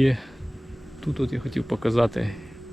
І тут от я хотів показати,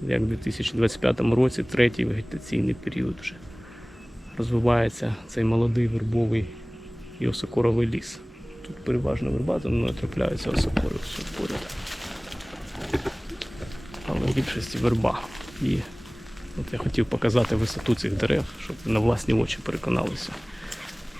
як в 2025 році третій вегетаційний період вже розвивається цей молодий вербовий і осокоровий ліс. Тут переважно верба, за мною трапляються осокори все поряд. Але в більшості верба. І от я хотів показати висоту цих дерев, щоб ви на власні очі переконалися.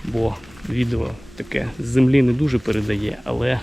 Бо відео таке з землі не дуже передає, але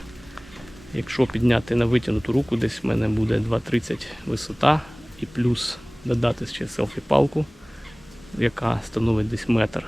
якщо підняти на витягнуту руку, десь в мене буде 2,30 висота і плюс додати ще селфі-палку, яка становить десь метр,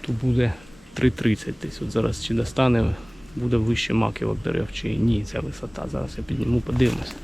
то буде 3,30 десь. От зараз чи достане, буде вище маківок дерев, чи ні ця висота. Зараз я підніму, подивимось,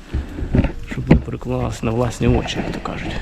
щоб ви переконалися на власні очі, як то кажуть.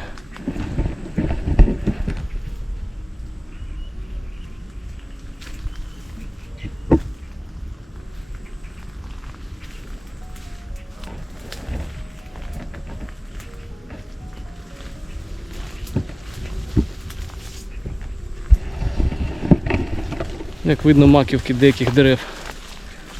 Як видно, маківки деяких дерев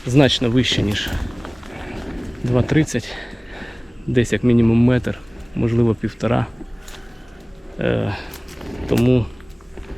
значно вище, ніж 2,30, десь як мінімум метр, можливо півтора. Е, тому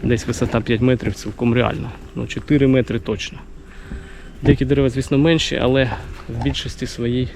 десь висота 5 метрів цілком реальна. Ну 4 метри точно. Деякі дерева, звісно, менші, але в більшості своїй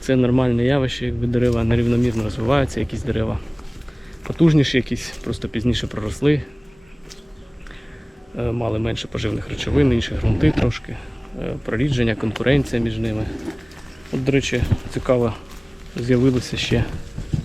це нормальне явище, якби дерева нерівномірно розвиваються, якісь дерева потужніші, якісь просто пізніше проросли, мали менше поживних речовин, інші ґрунти трошки, е, прорідження, конкуренція між ними. От, до речі, цікаво, з'явилися ще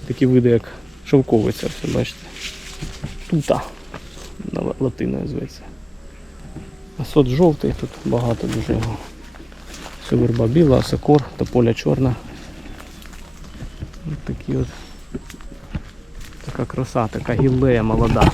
такі види, як шовковиця, бачите. Тута латиною зветься. А сот жовтий, тут багато дуже його. Все верба біла, осокор, тополя чорна. Ось такі от. Така краса, така гілея молода.